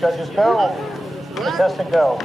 Judges go. Contestant go.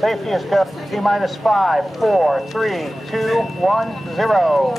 Safety is go. T minus five, four, three, two, one, zero.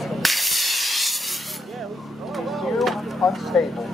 You unstable.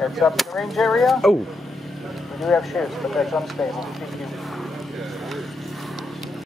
It's up to the range area. Oh, We do have shoots, but that's unstable. Thank you.